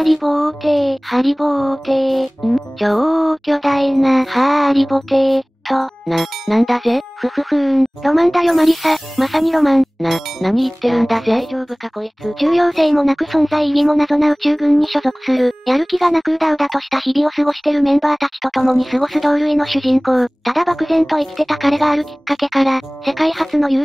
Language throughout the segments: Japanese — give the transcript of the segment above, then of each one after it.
ハリボーテー、ハリボーテー、ん？超巨大なハーリボテー、と、な、なんだぜ？ふふふーん。ロマンだよマリサ。まさにロマン。な、何言ってるんだぜ大丈夫かこいつ。重要性もなく存在意義も謎な宇宙軍に所属する。やる気がなくうだうだとした日々を過ごしてるメンバーたちと共に過ごす同類の主人公。ただ漠然と生きてた彼があるきっかけから、世界初の有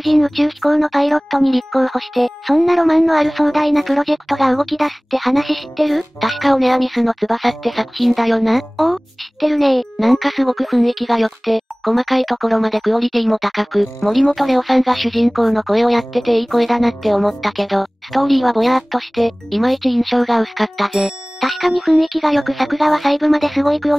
人宇宙飛行のパイロットに立候補して、そんなロマンのある壮大なプロジェクトが動き出すって話知ってる？確かオネアミスの翼って作品だよな。おお、知ってるねなんかすごく雰囲気が良くて、細かいところまでクオリティも高く、森本レオさんが主人公の声をやってていい声だなって思ったけど、ストーリーはぼやーっとして、いまいち印象が薄かったぜ。確かに雰囲気が良く作画は細部まですごいクオ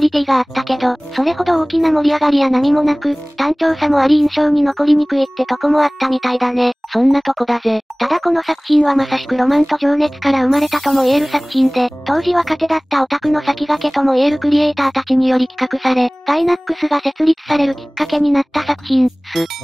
リティがあったけど、それほど大きな盛り上がりや波もなく、単調さもあり印象に残りにくいってとこもあったみたいだね。そんなとこだぜ。ただこの作品はまさしくロマンと情熱から生まれたとも言える作品で、当時若手だったオタクの先駆けとも言えるクリエイターたちにより企画され、ガイナックスが設立されるきっかけになった作品。す、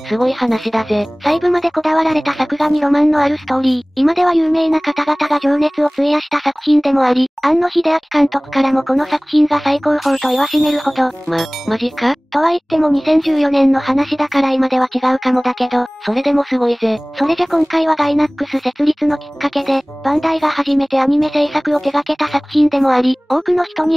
すごい話だぜ。細部までこだわられた作画にロマンのあるストーリー。今では有名な方々が情熱を費やした作品でもあり、庵野秀明監督からもこの作品が最高峰と言わしめるほど。ま、マジか？とは言っても2014年の話だから今では違うかもだけど、それでもすごいぜ。それじゃ今回はガイナックス設立のきっかけで、バンダイが初めてアニメ制作を手掛けた作品でもあり、多くの人に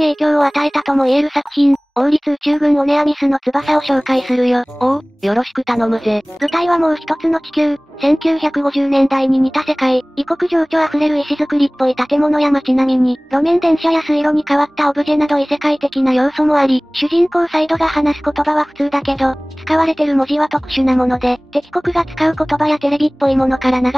影響を与えたとも言える作品、王立宇宙軍オネアミスの翼を紹介するよ。おう、よろしく頼むぜ。舞台はもう一つの地球、1950年代に似た世界、異国情緒あふれる石造りっぽい建物や街並みに、路面電車や水路に変わったオブジェなど異世界的な要素もあり、主人公サイドが話す言葉は普通だけど、使われてる文字は特殊なもので、敵国が使う言葉やテレビっぽいものから流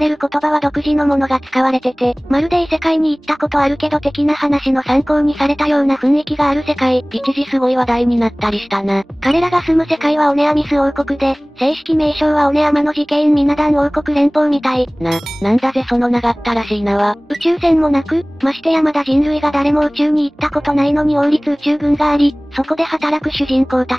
れる言葉は独自のものが使われてて、まるで異世界に行ったことあるけど的な話の参考にされたような雰囲気がある世界。一時すごい話題になったりしたな。彼らが住む世界はオネアミス王国で、正式名称はオネアマの事件ミナダン王国連邦みたい。な、なんだぜその長ったらしいなわ。宇宙船もなく、ましてやまだ人類が誰も宇宙に行ったことないのに王立宇宙軍があり、そこで働く主人公た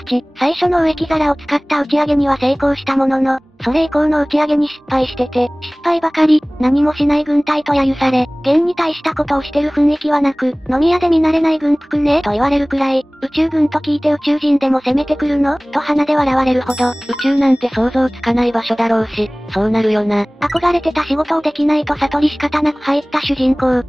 ち。最初の植木皿を使った打ち上げには成功したものの、それ以降の打ち上げに失敗してて、失敗ばかり、何もしない軍隊と揶揄され、現に対したことをしてる雰囲気はなく、飲み屋で見慣れない軍服ねと言われるくらい、宇宙軍と聞いて宇宙人でも攻めてくるの？と鼻で笑われるほど、宇宙なんて想像つかない場所だろうし、そうなるよな。憧れてた仕事をできないと悟り仕方なく入った主人公。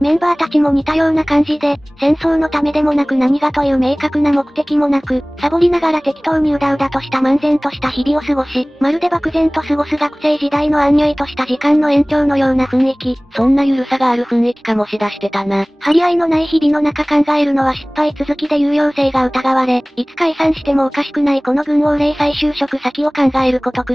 メンバーたちも似たような感じで、戦争のためでもなく何がという明確な目的もなく、サボりながら適当にうだうだとした漫然とした日々を過ごし、まるで漠然とと過ごす学生時代の安入とした時間の延長のような雰囲気。そんな緩さがある雰囲気かもしだしてたな。張り合いのない日々の中考えるのは失敗続きで有用性が疑われ、いつ解散してもおかしくないこの軍王令再就職先を考えることく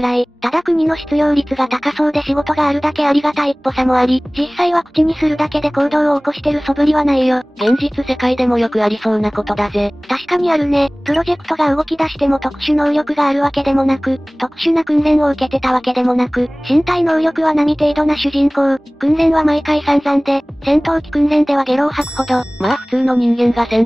らい、ただ国の失業率が高そうで仕事があるだけありがたい一歩さもあり、実際は口にするだけで行動を起こしてる素振りはないよ。現実世界でもよくありそうなことだぜ。確かにあるね。プロジェクトが動き出しても特殊能力があるわけでもなく、特殊な訓練を受けてたわけでもなく、身体能力は並程度な主人公。訓練は毎回散々で、戦闘機訓練ではゲロを吐くほど。まあ普通の人間が戦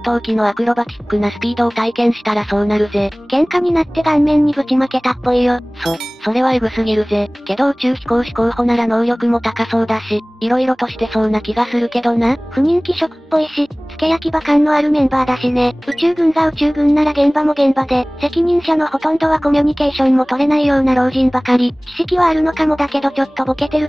闘機のアクロバティックなスピードを体験したらそうなるぜ。喧嘩になって顔面にぶちまけたっぽいよ。そ、それはエグすぎるぜ。けど宇宙飛行士候補なら能力も高そうだし、色々としてそうな気がするけどな。不人気職っぽいし、け焼き場感のあるメンバーだしね。宇宙軍が宇宙軍なら現場も現場で、責任者のほとんどはコミュニケーションも取れないような老人ばかり。知識はあるのかもだけどちょっとボケてる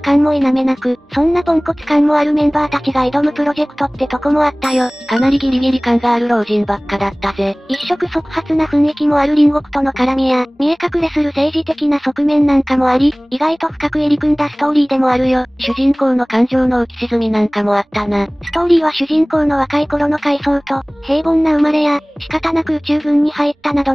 感も否めなく、そんなポンコツ感もあるメンバーたちが挑むプロジェクトってとこもあったよ。かなりギリギリ感がある老人ばっかだったぜ。一触即発な雰囲気もある隣国との絡みや、見え隠れする政治的な側面なんかもあり、意外と深く入り組んだストーリーでもあるよ。主人公の感情の浮き沈みなんかもあったな。ストーリーは主人公の若い頃の回想と、平凡な生まれや、仕方なく宇宙軍に入ったなど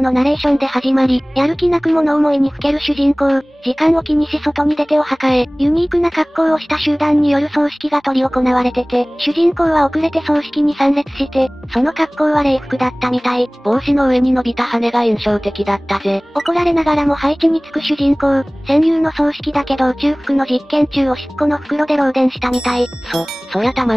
のナレーションで始まり、やる気なく物思いにふける主人公、時間を気にし外に出てを吐かえ、ユニークな格好をした集団による葬式が取り行われてて、主人公は遅れて葬式に参列して、その格好は礼服だったみたい。帽子の上に伸びた羽が印象的だったぜ。怒られながらも配置につく主人公、戦友の葬式だけど宇宙服の実験中をしっこの袋で漏電したみたい。そ、そりゃたま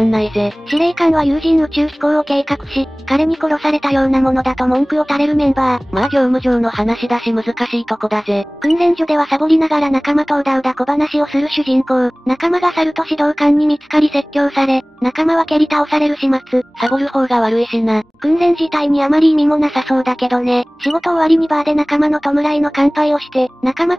んないぜ。司令官は友人宇宙飛行を計画し、彼に殺されたようなものだと文句を垂れるメンバー。まあ業務上の話だし難しいとこだぜ。訓練所ではサボりながら仲間とうだうだ小話をする主人公。仲間が猿と指導官に見つかり説教され、仲間は蹴り倒される始末。サボる方が悪いしな。訓練自体にあまり意味もなさそうだけどね。仕事終わりにバーで仲間の弔いの乾杯をして、仲間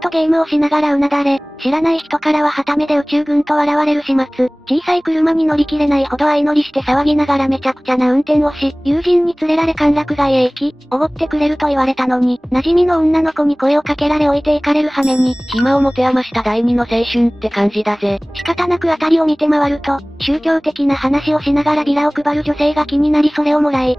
とゲームをしながらうなだれ、知らない人からは旗目で宇宙軍と笑われる始末。小さい車に乗り切れないほど相乗りして騒ぎながらめちゃくちゃな運転をし、友人に連れられ歓楽街へ行き、おごってくれると言われたのに、馴染みの女の子に声をかけられ置いていかれる羽目に、暇を持て余した第二の青春って感じだぜ。仕方なくあたりを見て回ると、宗教的な話をしながらビラを配る女性が気になりそれをもらい、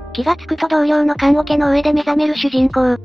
気がつくと同僚の看護家の上で目覚める主人公。よ、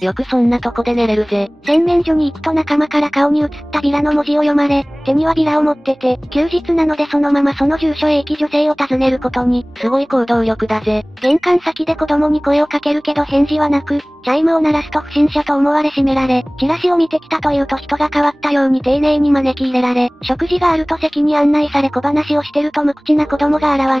よくそんなとこで寝れるぜ。洗面所に行くと仲間から顔に映ったビラの文字を読まれ、手にはビラを持ってて、休日なのでそのままその住所へ行き女性を訪ねることに。すごい行動力だぜ。玄関先で子供に声をかけるけど返事はなく、チャイムを鳴らすと不審者と思われ締められ、チラシを見てきたというと人が変わったように丁寧に招き入れられ、食事があると席に案内され小話をしてると無口な子供が現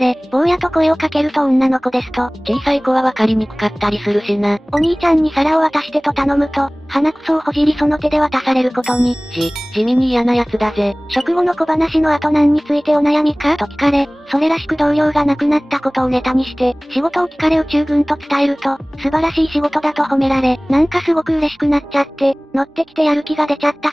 れ、坊やと声をかけると女の子ですと。小さい子はわかりにくかったりするしな。お兄ちゃんに皿を渡してと頼むと、鼻くそをほじりその手で渡されることに。じ、地味に嫌な奴だぜ。食後の小話の後何についてお悩みか？と聞かれ、それらしく同僚が亡くなったことをネタにして、仕事を聞かれ宇宙軍と伝えると、素晴らしい仕事だと褒められ、なんかすごく嬉しくなっちゃって、乗ってきてやる気が出ちゃった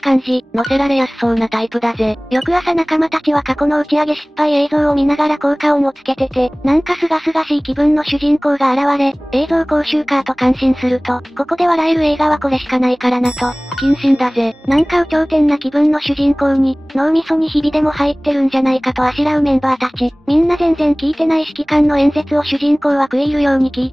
感じ。乗せられやすそうなタイプだぜ。翌朝仲間たちは過去の打ち上げ失敗映像を見ながら効果音をつけてて、なんかすがすがしい気分の主人公が現れ、映像講習かと感心すると、ここで笑える映画はこれしかないからなと。不謹慎だぜ。なんか有頂天な気分の主人公に、脳みそにひびでも入ってるんじゃないかとあしらうメンバーたち。みんな全然聞いてない指揮官の演説を主人公は食い入るように聞い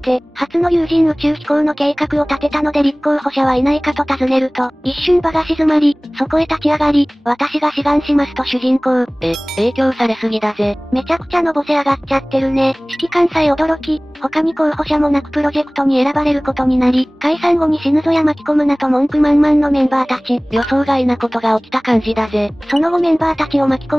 て、初の有人宇宙飛行の計画を立てたので立候補者はいないかと尋ねると、一瞬場が静まり、そこへ立ち上がり、私が志願しますと主人公。え、影響されすぎだぜ。めちゃくちゃのぼせ上がっちゃってるね。指揮官さえ驚き、他に候補者もなくプロジェクトに選ばれることになり、解散後に死ぬぞや巻き込むなと文句満々のメンバーたち。予想外なことが起きた感じだぜ。その後メンバーたちを巻き込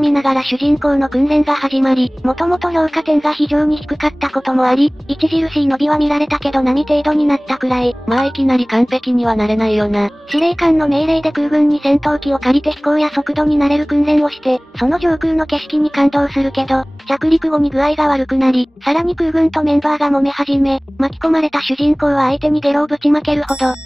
みながら主人公の訓練が始まり、もともと評価点が非常に低かったこともあり、著しい伸びは見られたけど波程度になったくらい。まあいきなり完璧にはなれないよな。司令官の命令で空軍に戦闘機を借りて飛行や速度になれる訓練をして、その上空の景色に感動するけど、着陸後に具合が悪くなり、さらに空軍とメンバーが揉め始め、巻き込まれた主人公は相手にゲロをぶちまけるほど、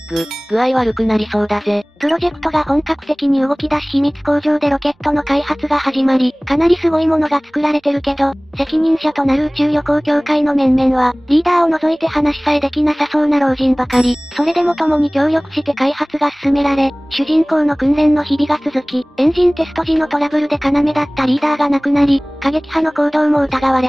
ぐ、具合悪くなりそうだぜ。プロジェクトが本格的に動き出し秘密工場でロケットの開発が始まり、かなりすごいものが作られてるけど、責任者となる宇宙旅行協会の面々は、リーダーを除いて話さえできなさそうな老人ばかり。それでも共に協力して開発が進められ、主人公の訓練の日々が続き、エンジンテスト時のトラブルで要だったリーダーが亡くなり、過激派の行動も疑われ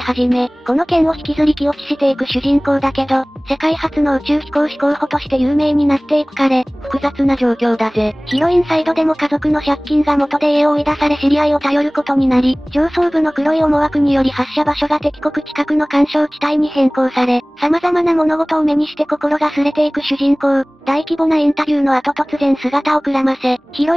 始め、この件を引きずり気落ちしていく主人公だけど、世界初の宇宙飛行士候補として有名になっていく彼、複雑な状況だぜ。ヒロインサイドでも家族の借金が元で家を追い出され知り合いを頼ることになり、上層部の黒い思惑により発射場所が敵国近くの干渉地帯に変更され、様々な物事を目にして心が擦れていく主人公、大規模なインタビューの後突然姿をくらませ、ヒロ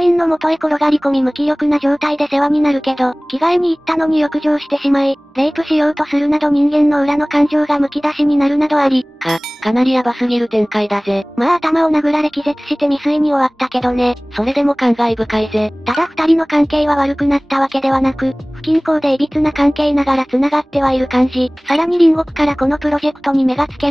インの元へ転がり込み無気力な状態で世話になるけど、着替えに行ったのに浴場してしまい、レイプしようとするなど人間の裏の感情が剥き出しになるなどあり、か、かなりヤバすぎる展開だぜ。まあ頭を殴られ気絶して未遂に終わったけどね。それでも感慨深いぜ。ただ二人の関係は悪くなったわけではなく、不均衡で歪な関係ながら繋がってはいる感じ。さらに隣国からこのプロジェクトに目がつけ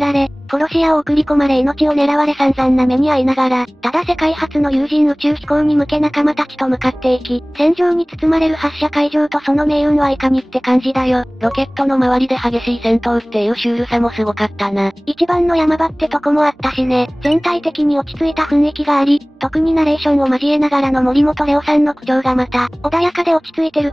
られ、殺し屋を送り込まれ命を狙われ散々な目に遭いながら、ただ世界初の友人宇宙飛行に向け仲間たちと向かっていき、戦場に包まれる発射会場とその命運はいかにって感じだよ。ロケットの周りで激しい戦闘っていうシュールさもすごかったな。一番の山場ってとこもあったしね。全体的に落ち着いた雰囲気があり、特にナレーションを交えながらの森本レオさんの口調がまた、穏やかで落ち着いてる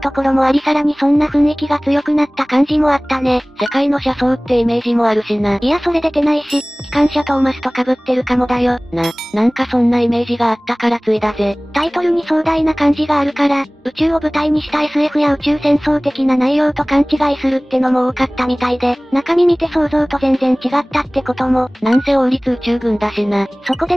ところもありさらにそんな雰囲気が強くなった感じもあったね。世界の車窓ってイメージもあるしな。いやそれ出てないし、機関車トーマスと被ってるかもだよ。な、なんかそんなイメージがあったからついだぜ。タイトルに壮大な感じがあるから、宇宙を舞台にした SF や宇宙戦争的な内容と勘違いするってのも多かったみたいで、中身見て想像とと全然違ったってことも、なんせ王立宇宙軍だしな。そこで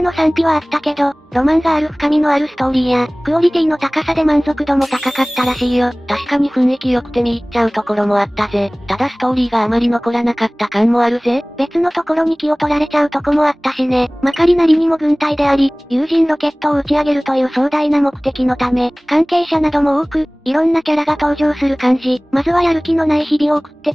の賛否はあったけど、ロマンがある深みのあるストーリーや、クオリティの高さで満足度も高かったらしいよ。確かに雰囲気良くて見入っちゃうところもあったぜ。ただストーリーがあまり残らなかった感もあるぜ。別のところに気を取られちゃうとこもあったしね。まかりなりにも軍隊であり、友人ロケットを打ち上げるという壮大な目的のため、関係者なども多く、いろんなキャラが登場する感じ。まずはやる気のない日々を送って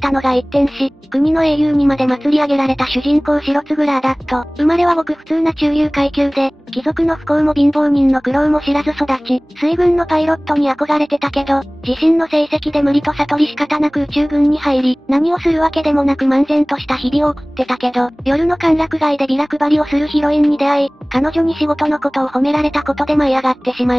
たのが一転し、国の英雄にまで祭り上げられた主人公白津グラーダット。生まれはごく普通な中流階級で、貴族の不幸も貧乏人の苦労も知らず育ち、水軍のパイロットに憧れてたけど、自身の成績で無理と悟り仕方なく宇宙軍に入り、何をするわけでもなく漫然とした日々を送ってたけど、夜の歓楽街でビラ配りをするヒロインに出会い、彼女に仕事のことを褒められたことで舞い上がってしま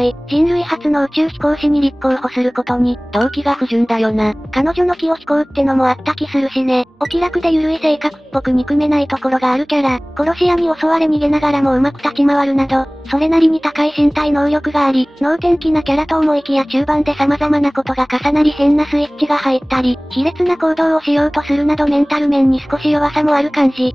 い、人類初の宇宙飛行士に立候補することに、動機が不純だよな。彼女の気を引こうってのもあった気するしね。お気楽で緩い性格っぽく憎めないところがあるキャラ、殺し屋に襲われ逃げながらもうまく立ち回るなど、それなりに高い身体能力があり、能天気なキャラと思いきや中盤で様々なことが重なり変なスイッチが入ったり、卑劣な行動をしようとするなどメンタル面に少し弱さもある感じ。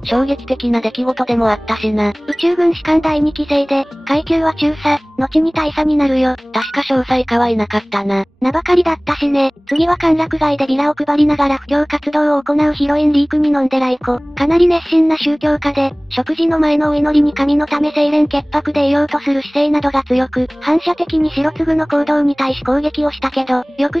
衝撃的な出来事でもあったしな。宇宙軍士官第2期生で、階級は中佐、後に大佐になるよ。確か詳細かはいなかったな。名ばかりだったしね。次は歓楽街でビラを配りながら布教活動を行うヒロインリークに飲んでライコ。かなり熱心な宗教家で、食事の前のお祈りに神のため清廉潔白でいようとする姿勢などが強く、反射的に白継の行動に対し攻撃をしたけど、翌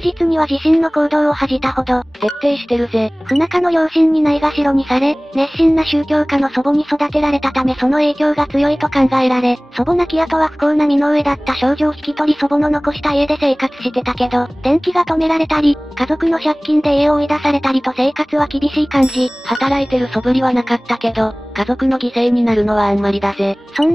日には自身の行動を恥じたほど、徹底してるぜ。不仲の両親にないがしろにされ、熱心な宗教家の祖母に育てられたためその影響が強いと考えられ、祖母亡き後は不幸な身の上だった少女を引き取り祖母の残した家で生活してたけど、電気が止められたり、家族の借金で家を追い出されたりと生活は厳しい感じ。働いてる素振りはなかったけど、家族の犠牲になるのはあんまりだぜ。そん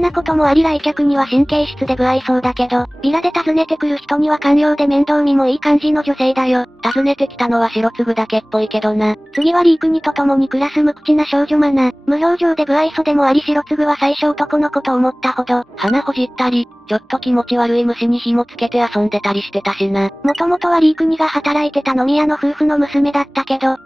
なこともあり来客には神経質で不愛想だけど、ビラで訪ねてくる人には寛容で面倒見もいい感じの女性だよ。訪ねてきたのは白粒だけっぽいけどな。次はリークニと共に暮らす無口な少女マナ。無表情で不愛想でもあり白粒は最初男の子と思ったほど、鼻ほじったり、ちょっと気持ち悪い虫に紐つけて遊んでたりしてたしな。もともとはリークニが働いてた飲み屋の夫婦の娘だったけど、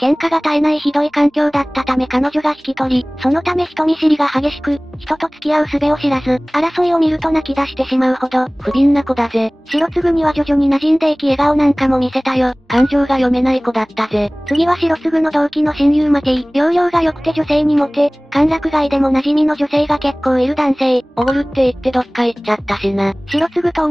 喧嘩が絶えないひどい環境だったため彼女が引き取り、そのため人見知りが激しく、人と付き合う術を知らず、争いを見ると泣き出してしまうほど、不憫な子だぜ。白粒には徐々に馴染んでいき笑顔なんかも見せたよ。感情が読めない子だったぜ。次は白粒の同期の親友マティ。容量が良くて女性にモテ、歓楽街でも馴染みの女性が結構いる男性。おごるって言ってどっか行っちゃったしな。白粒と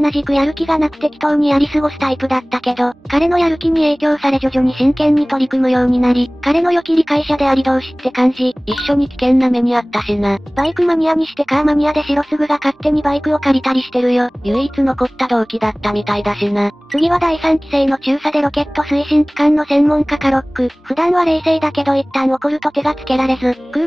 同じくやる気がなく適当にやり過ごすタイプだったけど、彼のやる気に影響され徐々に真剣に取り組むようになり、彼の良き理解者であり同士って感じ。一緒に危険な目にあったしな。バイクマニアにしてカーマニアで白粒が勝手にバイクを借りたりしてるよ。唯一残った動機だったみたいだしな。次は第3期生の中佐でロケット推進機関の専門家カロック。普段は冷静だけど一旦怒ると手がつけられず、空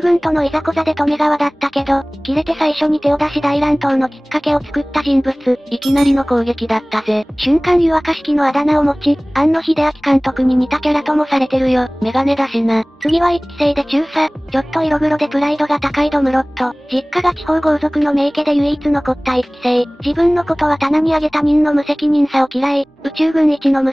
軍とのいざこざで止め側だったけど、切れて最初に手を出し大乱闘のきっかけを作った人物。いきなりの攻撃だったぜ。瞬間湯沸かし器のあだ名を持ち、庵野秀明監督に似たキャラともされてるよ。メガネだしな。次は一期生で中佐、ちょっと色黒でプライドが高いドムロット。実家が地方豪族の名家で唯一残った一期生。自分のことは棚に上げ他人の無責任さを嫌い、宇宙軍一の無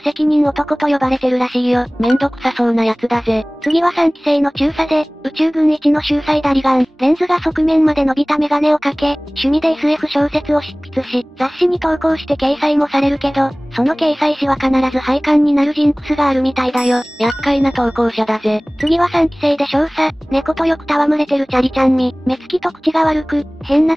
責任男と呼ばれてるらしいよ。めんどくさそうなやつだぜ。次は3期生の中佐で、宇宙軍一の秀才ダリガン。レンズが側面まで伸びたメガネをかけ、趣味で SF 小説を執筆し、雑誌に投稿して掲載もされるけど、その掲載誌は必ず廃刊になるジンクスがあるみたいだよ。厄介な投稿者だぜ。次は3期生で少佐、猫とよく戯れてるチャリちゃんみ、目つきと口が悪く、変な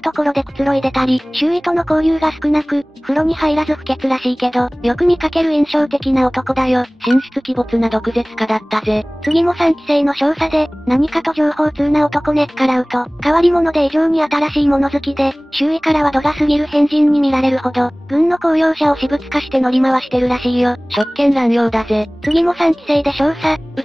ところでくつろいでたり、周囲との交流が少なく、風呂に入らず不潔らしいけど、よく見かける印象的な男だよ。神出鬼没な毒舌家だったぜ。次も3期生の少佐で、何かと情報通な男根っからうと、変わり者で異常に新しいもの好きで、周囲からは度が過ぎる変人に見られるほど、軍の公用車を私物化して乗り回してるらしいよ。職権乱用だぜ。次も3期生で少佐、宇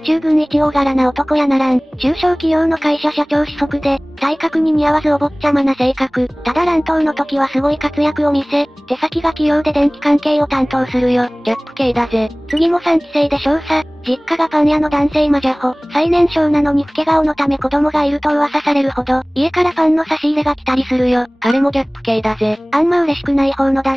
宙軍一大柄な男やならん、中小企業の会社社長子速で、体格に似合わずお坊ちゃまな性格。ただ乱闘の時はすごい活躍を見せ、手先が器用で電気関係を担当するよ。ギャップ系だぜ。次も3期生で少佐、実家がパン屋の男性マジャホ。最年少なのに老け顔のため子供がいると噂されるほど、家からパンの差し入れが来たりするよ。彼もギャップ系だぜ。あんま嬉しくない方のだ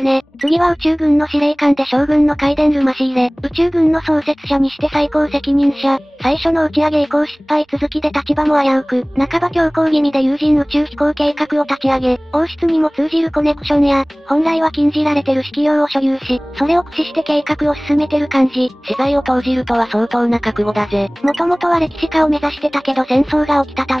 ね。次は宇宙軍の司令官で将軍のカイデン・ルマシーレ、宇宙軍の創設者にして最高責任者、最初の打ち上げ以降失敗続きで立場も危うく、半ば強行気味で有人宇宙飛行計画を立ち上げ、王室にも通じるコネクションや、本来は禁じられてる指揮用を所有し、それを駆使して計画を進めてる感じ。資材を投じるとは相当な覚悟だぜ。もともとは歴史家を目指してたけど戦争が起きたた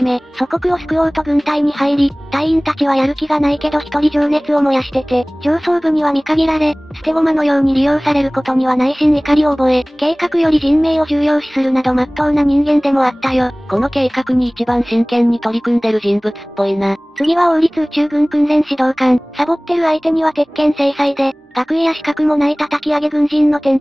め、祖国を救おうと軍隊に入り、隊員たちはやる気がないけど一人情熱を燃やしてて、上層部には見限られ、捨て駒のように利用されることには内心怒りを覚え、計画より人命を重要視するなど真っ当な人間でもあったよ。この計画に一番真剣に取り組んでる人物っぽいな。次は王立宇宙軍訓練指導官。サボってる相手には鉄拳制裁で、学位や資格もない叩き上げ軍人の典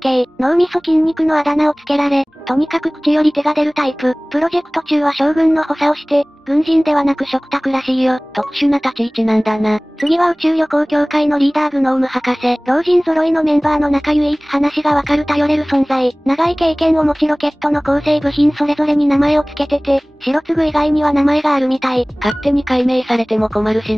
型、脳みそ筋肉のあだ名をつけられ、とにかく口より手が出るタイプ。プロジェクト中は将軍の補佐をして、軍人ではなく食卓らしいよ。特殊な立ち位置なんだな。次は宇宙旅行協会のリーダーグノーム博士。老人揃いのメンバーの中唯一話がわかる頼れる存在。長い経験を持ちロケットの構成部品それぞれに名前を付けてて、白継以外には名前があるみたい。勝手に解明されても困るし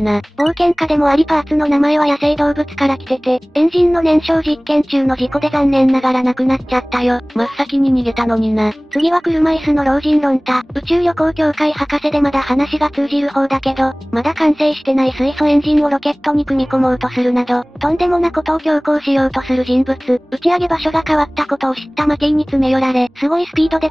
な。冒険家でもありパーツの名前は野生動物から来てて、エンジンの燃焼実験中の事故で残念ながら亡くなっちゃったよ。真っ先に逃げたのにな。次は車椅子の老人論太。宇宙旅行協会博士でまだ話が通じる方だけど、まだ完成してない水素エンジンをロケットに組み込もうとするなど、とんでもなことを強行しようとする人物。打ち上げ場所が変わったことを知ったマティに詰め寄られ、すごいスピードで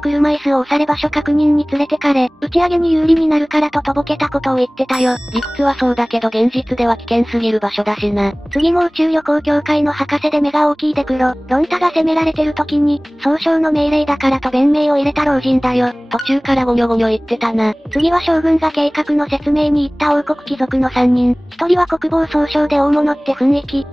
車椅子を押され場所確認に連れてかれ、打ち上げに有利になるからととぼけたことを言ってたよ。理屈はそうだけど現実では危険すぎる場所だしな。次も宇宙旅行協会の博士で目が大きいデクロ、ロンタが攻められてる時に、総称の命令だからと弁明を入れた老人だよ。途中からゴニョゴニョ言ってたな。次は将軍が計画の説明に行った王国貴族の3人。1人は国防総省で大物って雰囲気、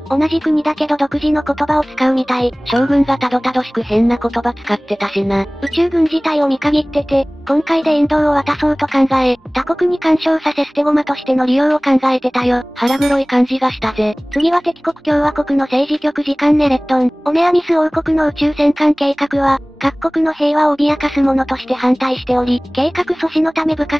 同じ国だけど独自の言葉を使うみたい。将軍がたどたどしく変な言葉使ってたしな。宇宙軍自体を見限ってて、今回で引導を渡そうと考え、他国に干渉させ捨て駒としての利用を考えてたよ。腹黒い感じがしたぜ。次は敵国共和国の政治局次官ネレットン。オメアミス王国の宇宙戦艦計画は、各国の平和を脅かすものとして反対しており、計画阻止のため部下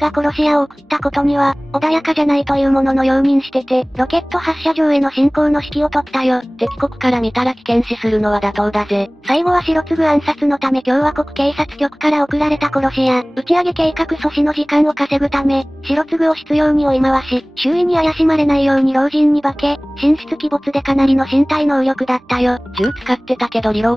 が殺し屋を送ったことには、穏やかじゃないというものの容認してて、ロケット発射場への進行の指揮を取ったよ。敵国から見たら危険視するのは妥当だぜ。最後は白継暗殺のため共和国警察局から送られた殺し屋、打ち上げ計画阻止の時間を稼ぐため、白継を必要に追い回し、周囲に怪しまれないように老人に化け、神出鬼没でかなりの身体能力だったよ。銃使ってたけどリロー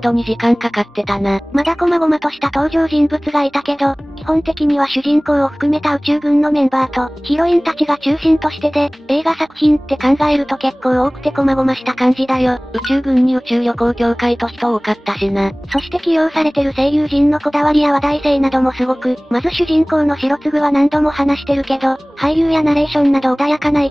ドに時間かかってたな。まだ細々とした登場人物がいたけど、基本的には主人公を含めた宇宙軍のメンバーと、ヒロインたちが中心としてで、映画作品って考えると結構多くて細々した感じだよ。宇宙軍に宇宙旅行協会と人多かったしな。そして起用されてる声優陣のこだわりや話題性などもすごく、まず主人公の白継は何度も話してるけど、俳優やナレーションなど穏やかなイ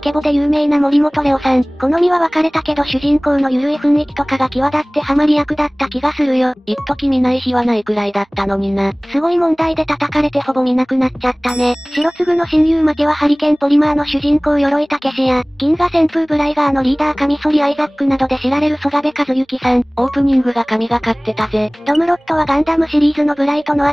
ケボで有名な森本レオさん。好みは分かれたけど主人公のゆるい雰囲気とかが際立ってハマり役だった気がするよ。一時見ない日はないくらいだったのにな。すごい問題で叩かれてほぼ見なくなっちゃったね。白継の親友負けはハリケーンポリマーの主人公鎧武士や、銀河旋風ブライガーのリーダーカミソリアイザックなどで知られる曽我部和幸さん。オープニングが神がかってたぜ。ドムロットはガンダムシリーズのブライトノア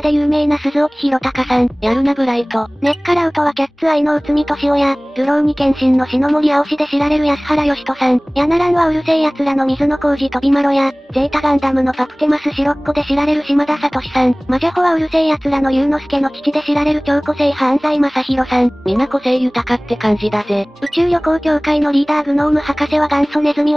で有名な鈴木弘隆さん。やるなブライト。ネッカラウトはキャッツアイの内海敏夫や、ルローニケンシンの篠森青しで知られる安原義人さん。ヤナランはうるせえ奴らの水野浩二飛びマロや、ゼータガンダムのパプテマスシロッコで知られる島田聡さん。マジャホはうるせえ奴らの龍之介の父で知られる超個性派安西正宏さん。みんな個性豊かって感じだぜ。宇宙旅行協会のリーダーグノーム博士は元祖ネズミ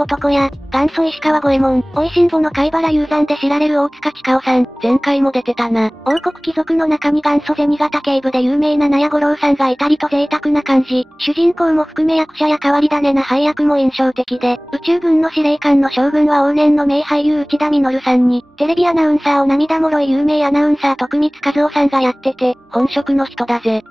男や、元祖石川五右衛門、おいしんぼの貝原雄山で知られる大塚千夫さん。前回も出てたな。王国貴族の中に元祖銭形警部で有名な納屋五郎さんがいたりと贅沢な感じ。主人公も含め役者や変わり種な配役も印象的で、宇宙軍の司令官の将軍は往年の名俳優内田実さんに、テレビアナウンサーを涙もろい有名アナウンサー徳光和夫さんがやってて、本職の人だぜ。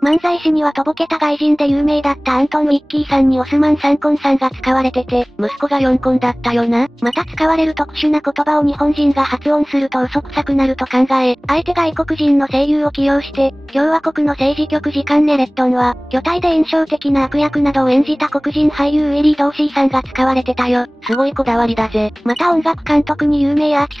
漫才師にはとぼけた外人で有名だったアントン・ウィッキーさんにオスマン・サンコンさんが使われてて、息子が4コンだったよな。また使われる特殊な言葉を日本人が発音すると嘘くさくなると考え、あえて外国人の声優を起用して、共和国の政治局時間ネレットンは、巨体で印象的な悪役などを演じた黒人俳優ウィリー・ドーシーさんが使われてたよ。すごいこだわりだぜ。また音楽監督に有名アーティ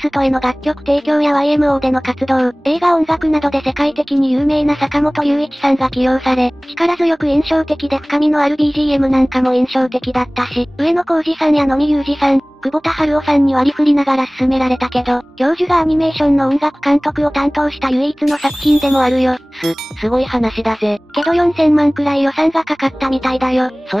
ストへの楽曲提供や YMO での活動、映画音楽などで世界的に有名な坂本雄一さんが起用され、力強く印象的で深みのある BGM なんかも印象的だったし、上野浩二さんや野見裕二さん、久保田春夫さんに割り振りながら進められたけど、教授がアニメーションの音楽監督を担当した唯一の作品でもあるよ。す、すごい話だぜ。けど4000万くらい予算がかかったみたいだよ。そ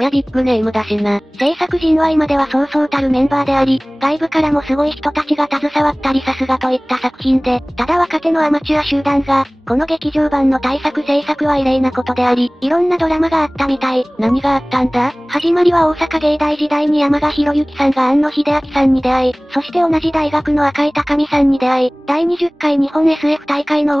りゃビッグネームだしな。制作陣は今ではそうそうたるメンバーであり、外部からもすごい人たちが携わったりさすがといった作品で、ただ若手のアマチュア集団が、この劇場版の対策制作は異例なことであり、いろんなドラマがあったみたい。何があったんだ？始まりは大阪芸大時代に山賀博之さんが庵野秀明さんに出会い、そして同じ大学の赤井高美さんに出会い、第20回日本 SF 大会の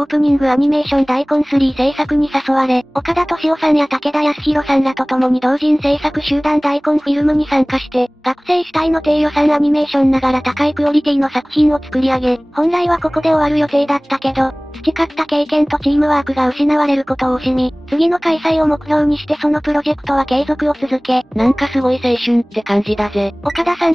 オープニングアニメーション大コン3制作に誘われ、岡田敏夫さんや武田康弘さんらと共に同人制作集団大コンフィルムに参加して、学生主体の低予算アニメーションながら高いクオリティの作品を作り上げ、本来はここで終わる予定だったけど、培った経験とチームワークが失われることを惜しみ、次の開催を目標にしてそのプロジェクトは継続を続け、なんかすごい青春って感じだぜ。岡田さん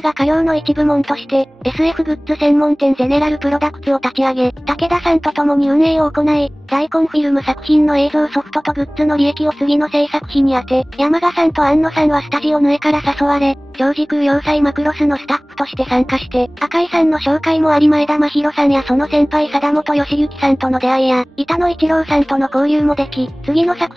が火の一部門として、SF グッズ専門店ゼネラルプロダクツを立ち上げ、武田さんと共に運営を行い、大コンフィルム作品の映像ソフトとグッズの利益を次の制作費に充て、山賀さんと安野さんはスタジオヌエから誘われ、超時空要塞マクロスのスタッフとして参加して、赤井さんの紹介もあり前田真宏さんやその先輩貞本義行さんとの出会いや、板野一郎さんとの交流もでき、次の作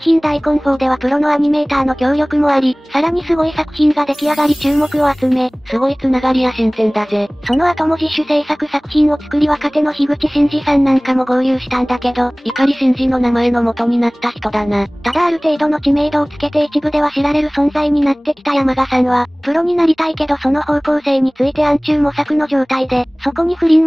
品大根法ではプロのアニメーターの協力もあり、さらにすごい作品が出来上がり注目を集め、すごいつながりや進展だぜ。その後も自主制作作品を作り若手の樋口真嗣さんなんかも合流したんだけど、怒り真嗣の名前の元になった人だな。ただある程度の知名度をつけて一部では知られる存在になってきた山賀さんは、プロになりたいけどその方向性について暗中模索の状態で、そこに不倫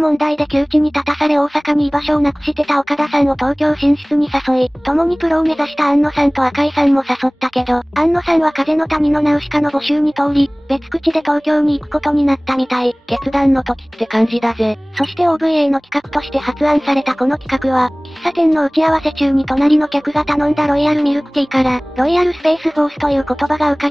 問題で窮地に立たされ大阪に居場所をなくしてた岡田さんを東京進出に誘い、共にプロを目指した安野さんと赤井さんも誘ったけど、安野さんは風の谷のナウシカの募集に通り、別口で東京に行くことになったみたい。決断の時って感じだぜ。そして OVA の企画として発案されたこの企画は、喫茶店の打ち合わせ中に隣の客が頼んだロイヤルミルクティーから、ロイヤルスペースフォースという言葉が浮か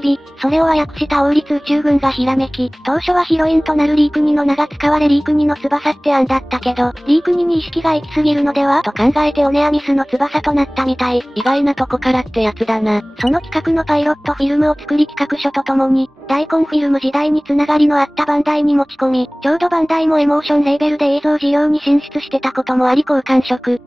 び、それを和訳した王立宇宙軍がひらめき、当初はヒロインとなるリークニの名が使われリークニの翼って案だったけど、リークニに意識が行き過ぎるのではと考えてオネアミスの翼となったみたい。意外なとこからってやつだな。その企画のパイロットフィルムを作り企画書とともに、大コンフィルム時代につながりのあったバンダイに持ち込み、ちょうどバンダイもエモーションレーベルで映像事業に進出してたこともあり好感触。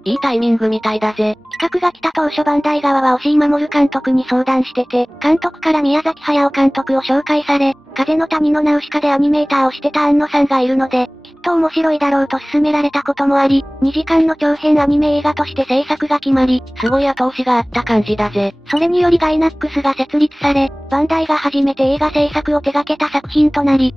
いいタイミングみたいだぜ。企画が来た当初バンダイ側は押井守監督に相談してて、監督から宮崎駿監督を紹介され、風の谷のナウシカでアニメーターをしてた安野さんがいるので、きっと面白いだろうと勧められたこともあり、2時間の長編アニメ映画として制作が決まり、すごい後押しがあった感じだぜ。それによりガイナックスが設立され、バンダイが初めて映画制作を手掛けた作品となり、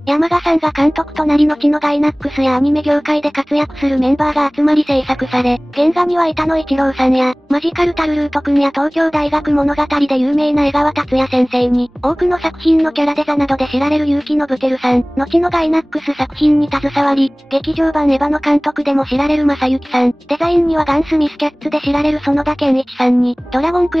山賀さんが監督となり後のガイナックスやアニメ業界で活躍するメンバーが集まり制作され、原画には板野一郎さんや、マジカルタルルートくんや東京大学物語で有名な江川達也先生に、多くの作品のキャラデザなどで知られる結城のブテルさん、後のガイナックス作品に携わり、劇場版エヴァの監督でも知られる正幸さん、デザインにはガンスミスキャッツで知られる園田健一さんに、ドラゴンク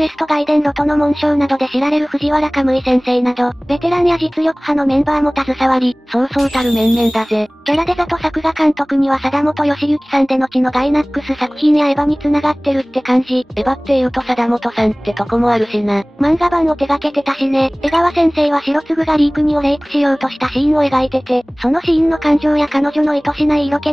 エスト外伝ロトの紋章などで知られる藤原カムイ先生など、ベテランや実力派のメンバーも携わり、そうそうたる面々だぜ。キャラデザと作画監督には貞本義行さんで後のガイナックス作品やエヴァに繋がってるって感じ。エヴァって言うと貞本さんってとこもあるしな。漫画版を手掛けてたしね。江川先生は白継がリークニをレイプしようとしたシーンを描いてて、そのシーンの感情や彼女の愛しない色気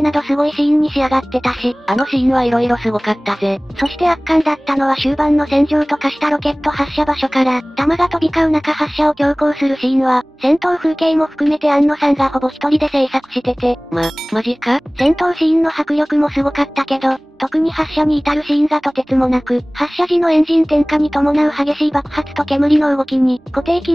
などすごいシーンに仕上がってたし、あのシーンはいろいろすごかったぜ。そして圧巻だったのは終盤の戦場と化したロケット発射場所から、弾が飛び交う中発射を強行するシーンは、戦闘風景も含めて安野さんがほぼ一人で制作してて。ま、マジか？戦闘シーンの迫力もすごかったけど、特に発射に至るシーンがとてつもなく、発射時のエンジン点火に伴う激しい爆発と煙の動きに、固定切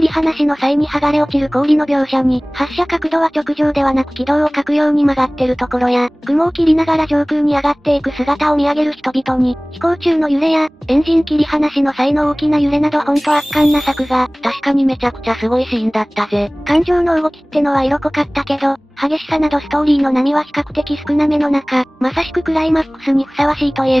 り離しの際に剥がれ落ちる氷の描写に、発射角度は直上ではなく軌道を書くように曲がってるところや、雲を切りながら上空に上がっていく姿を見上げる人々に、飛行中の揺れや、エンジン切り離しの際の大きな揺れなどほんと圧巻な作画。確かにめちゃくちゃすごいシーンだったぜ。感情の動きってのは色濃かったけど、激しさなどストーリーの波は比較的少なめの中、まさしくクライマックスにふさわしいと言え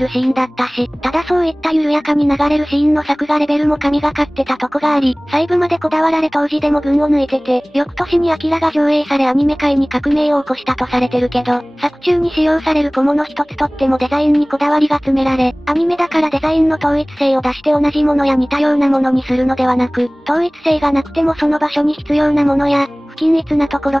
るシーンだったし、ただそういった緩やかに流れるシーンの作画レベルも神がかってたとこがあり、細部までこだわられ当時でも群を抜いてて、翌年にアキラが上映されアニメ界に革命を起こしたとされてるけど、作中に使用される小物一つとってもデザインにこだわりが詰められ、アニメだからデザインの統一性を出して同じものや似たようなものにするのではなく、統一性がなくてもその場所に必要なものや、均一なところ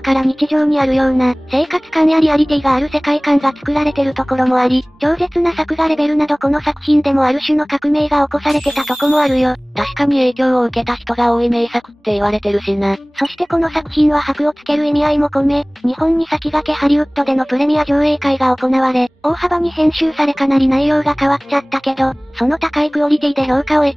から日常にあるような、生活感やリアリティがある世界観が作られてるところもあり、超絶な作画レベルなどこの作品でもある種の革命が起こされてたとこもあるよ。確かに影響を受けた人が多い名作って言われてるしな。そしてこの作品は箔をつける意味合いも込め、日本に先駆けハリウッドでのプレミア上映会が行われ、大幅に編集されかなり内容が変わっちゃったけど、その高いクオリティで評価を得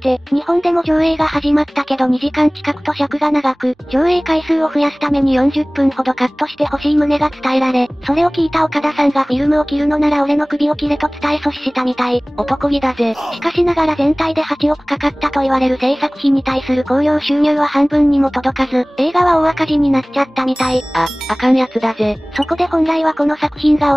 て、日本でも上映が始まったけど2時間近くと尺が長く、上映回数を増やすために40分ほどカットしてほしい旨が伝えられ、それを聞いた岡田さんがフィルムを切るのなら俺の首を切れと伝え阻止したみたい。男気だぜ。しかしながら全体で8億かかったと言われる制作費に対する興行収入は半分にも届かず、映画は大赤字になっちゃったみたい。あ、あかんやつだぜ。そこで本来はこの作品が終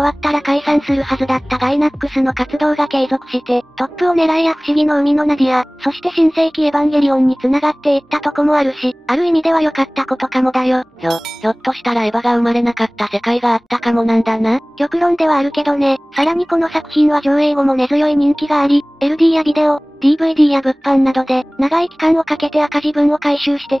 わったら解散するはずだったガイナックスの活動が継続して、トップを狙いや不思議の海のナディア、そして新世紀エヴァンゲリオンに繋がっていったとこもあるし、ある意味では良かったことかもだよ。ひょ、ひょっとしたらエヴァが生まれなかった世界があったかもなんだな。極論ではあるけどね、さらにこの作品は上映後も根強い人気があり、LD やビデオ、DVD や物販などで、長い期間をかけて赤字分を回収して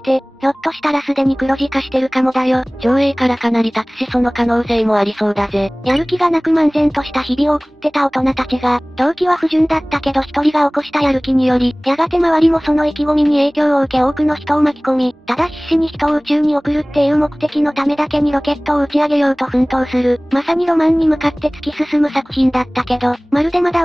て、ひょっとしたらすでに黒字化してるかもだよ。上映からかなり経つしその可能性もありそうだぜ。やる気がなく漫然とした日々を送ってた大人たちが、動機は不純だったけど一人が起こしたやる気により、やがて周りもその意気込みに影響を受け多くの人を巻き込み、ただ必死に人を宇宙に送るっていう目的のためだけにロケットを打ち上げようと奮闘する、まさにロマンに向かって突き進む作品だったけど、まるでまだ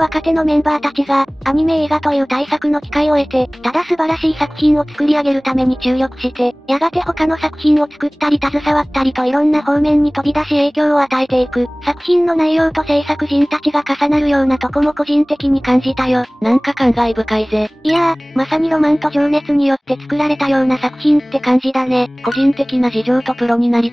若手のメンバーたちが、アニメ映画という対策の機会を得て、ただ素晴らしい作品を作り上げるために注力して、やがて他の作品を作ったり携わったりといろんな方面に飛び出し影響を与えていく、作品の内容と制作人たちが重なるようなとこも個人的に感じたよ。なんか感慨深いぜ。いやー、まさにロマンと情熱によって作られたような作品って感じだね。個人的な事情とプロになり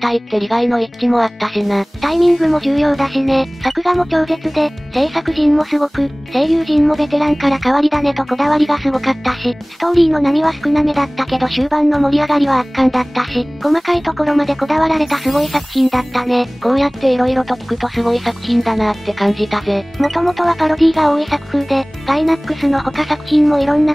たいって利害の一致もあったしな。タイミングも重要だしね。作画も超絶で、制作陣もすごく、声優陣もベテランから変わり種とこだわりがすごかったし、ストーリーの波は少なめだったけど終盤の盛り上がりは圧巻だったし、細かいところまでこだわられたすごい作品だったね。こうやって色々と聞くとすごい作品だなって感じたぜ。もともとはパロディが多い作風で、ガイナックスの他作品もいろんな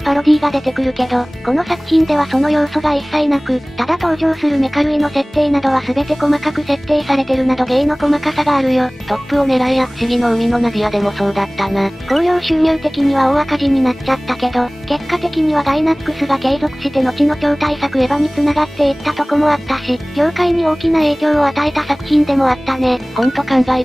パロディが出てくるけど、この作品ではその要素が一切なく、ただ登場するメカ類の設定などは全て細かく設定されてるなど芸の細かさがあるよ。トップを狙いや不思議の海のナディアでもそうだったな。興行収入的には大赤字になっちゃったけど、結果的にはガイナックスが継続して後の超大作エヴァに繋がっていったとこもあったし、業界に大きな影響を与えた作品でもあったね。ほんと感慨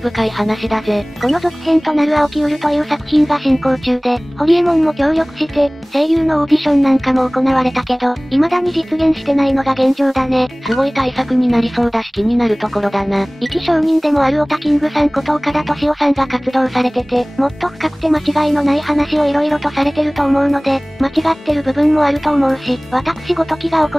深い話だぜ。この続編となる青木ウルという作品が進行中で、ホリエモンも協力して、声優のオーディションなんかも行われたけど、未だに実現してないのが現状だね。すごい対策になりそうだし気になるところだな。生き証人でもあるオタキングさんこと岡田敏夫さんが活動されてて、もっと深くて間違いのない話を色々とされてると思うので、間違ってる部分もあると思うし、私ごときがおこ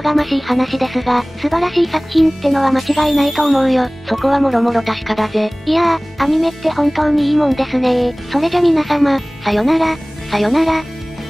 がましい話ですが、素晴らしい作品ってのは間違いないと思うよ。そこはもろもろ確かだぜ。いやー、アニメって本当にいいもんですねそれじゃ皆様、さよなら、さよなら、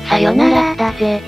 さよならだぜ。